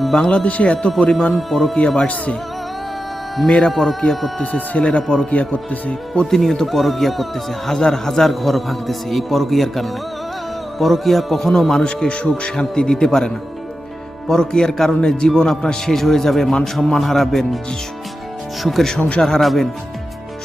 বাংলাদেশে এত পরিমাণ পরকীয়া বাড়ছে। মেয়েরা পরকীয়া করতেছে, ছেলেরা পরকীয়া করতেছে, প্রতিনিয়ত পরকীয়া করতেছে, হাজার হাজার ঘর ভাঙতেছে এই পরকীয়ার কারণে। পরকীয়া কখনো মানুষকে সুখ, শান্তি দিতে পারে না। পরকীয়ার কারণে জীবন আপনার শেষ হয়ে যাবে, মান সম্মান হারাবেন, সুখের সংসার হারাবেন,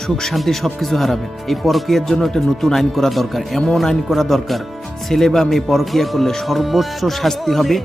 সুখ, শান্তি সব কিছু হারাবেন। এই পরকীয়ার জন্য একটা নতুন আইন করা দরকার। এমন আইন করা দরকার, ছেলে বা মেয়ে পরকীয়া করলে সর্বোচ্চ শাস্তি হবে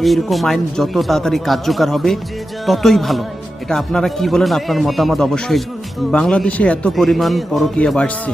এইরকম আইন যত তাড়াতাড়ি কার্যকর হবে, ততই ভালো। এটা আপনারা কি বলেন, আপনার মতামত অবশ্যই। বাংলাদেশে এত পরিমাণ পরকীয়া বাড়ছে।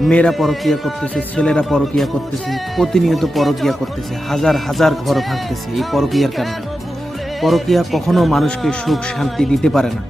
মেয়েরা পরকীয়া করতেছে, ছেলেরা পরকীয়া করতেছে, প্রতিনিয়ত পরকীয়া করতেছে, হাজার হাজার ঘর ভাঙতেছে এই পরকীয়ার কারণে। পরকীয়া কখনো মানুষকে সুখ, শান্তি দিতে পারে না।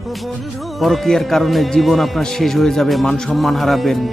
পরকীয়ার কারণে জীবন আপনার শেষ হয়ে যাবে, মান সম্মান হারাবেন,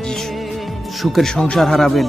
সুখের সংসার হারাবেন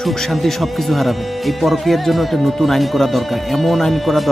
সুখ, শান্তি সবকিছু হারাবে। এই পরকীয়ার জন্য একটা নতুন আইন করা দরকার, এমন আইন করা দরকার